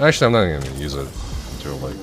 Actually, I'm not even gonna use it until like.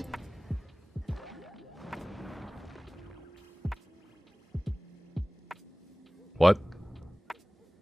What?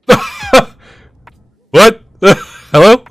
what? Hello?